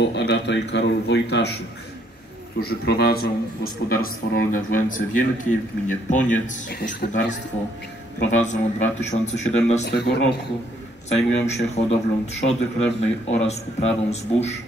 małżeństwo Agata i Karol Wojtaszyk, którzy prowadzą gospodarstwo rolne w Łęce Wielkiej w gminie Poniec. Gospodarstwo prowadzą od 2017 roku. Zajmują się hodowlą trzody chlewnej oraz uprawą zbóż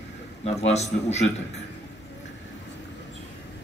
na własny użytek.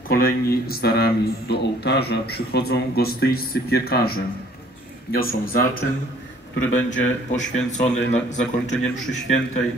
Kolejni z darami do ołtarza przychodzą gostyńscy piekarze. Niosą zaczyn, który będzie poświęcony na zakończenie mszy świętej,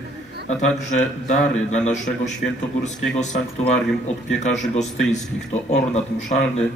a także dary dla naszego świętogórskiego sanktuarium od piekarzy gostyńskich. To ornat mszalny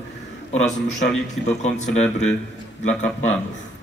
oraz mszaliki do koncelebry dla kapłanów.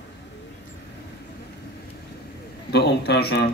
Do ołtarza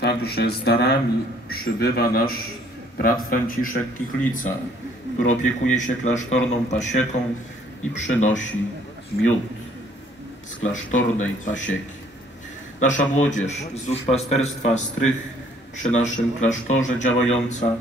także z darami przybywa nasz brat Franciszek Kiklica, który opiekuje się klasztorną pasieką i przynosi miód z klasztornej pasieki. Nasza młodzież z duszpasterstwa Strych przy naszym klasztorze działająca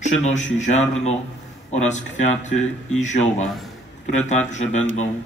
przynosi ziarno oraz kwiaty i zioła, które także będą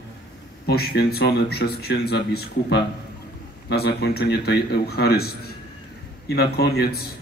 poświęcone przez księdza biskupa na zakończenie tej Eucharystii. I na koniec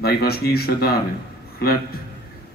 najważniejsze dary. Chleb,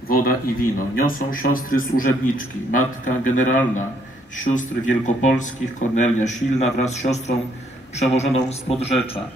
woda i wino. Niosą siostry służebniczki, matka generalna sióstr wielkopolskich Kornelia Silna wraz z siostrą przełożoną z Podrzecza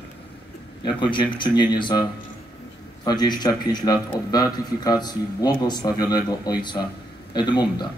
jako dziękczynienie za 25 lat od beatyfikacji błogosławionego ojca Edmunda.